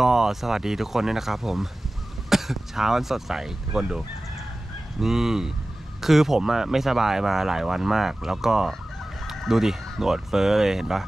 ก็สวัสดีทุกคนด้วยนะครับ ผม เช้าวันสดใสทุกคนดู นี่ คือผมอะไม่สบายมาหลายวันมาก แล้วก็ดูดิหนวดเฟ้อเลยเห็นปะ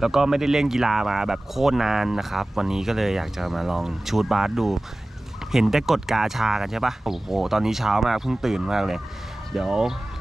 แล้วก็ไม่ได้เล่นกีฬามาแบบโคตรนานนะครับ วันนี้ก็เลยอยากจะมาลองชูดบาสดู เห็นแต่กดกาชากันใช่ปะโอ้โห ตอนนี้เช้ามากเพิ่งตื่นมากเลย เดี๋ยว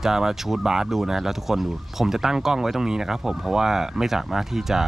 จะมาชูดบาสดูนะ แล้วทุกคนดู ผมจะตั้งกล้องไว้ตรงนี้นะครับผมเพราะว่าไม่สามารถที่จะ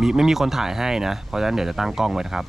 มีไม่มีคนถ่ายให้นะ เพราะฉะนั้นเดี๋ยวจะตั้งกล้องไว้นะครับ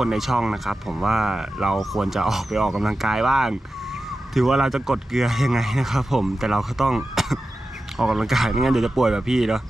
คนในช่องนะครับ ผมว่าเราควรจะออกไปออกกำลังกายบ้าง ถือว่าเราจะกดเกลือยังไงนะครับ ผมแต่เราก็ต้อง ออกกำลังกายไม่งั้นเดี๋ยวจะป่วยแบบพี่เนาะ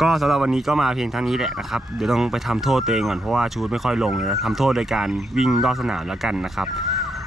ก็สำหรับวันนี้ก็มาเพียงเท่านี้แหละนะครับเดี๋ยวต้องไปทำโทษตัวเองก่อนเพราะว่าชูดไม่ค่อยลงเลยทำโทษโดยการวิ่งรอบสนามแล้วกันนะครับ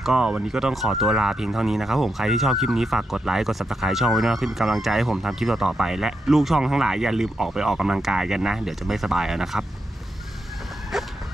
ก็วันนี้ก็ต้องขอตัวลาเพียงเท่านี้นะครับผมใครที่ชอบคลิปนี้ฝากกดไลค์กด subscribe ช่องไว้นะเพื่อเป็นกำลังใจให้ผมทำคลิปต่อๆไป และลูกช่องทั้งหลายอย่าลืมออกไปออกกำลังกายกันนะ เดี๋ยวจะไม่สบายแล้วนะครับ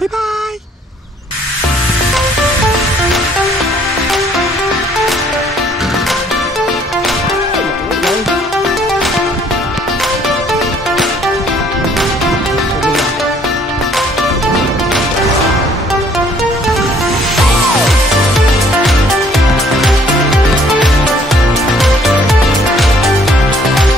บ๊ายบาย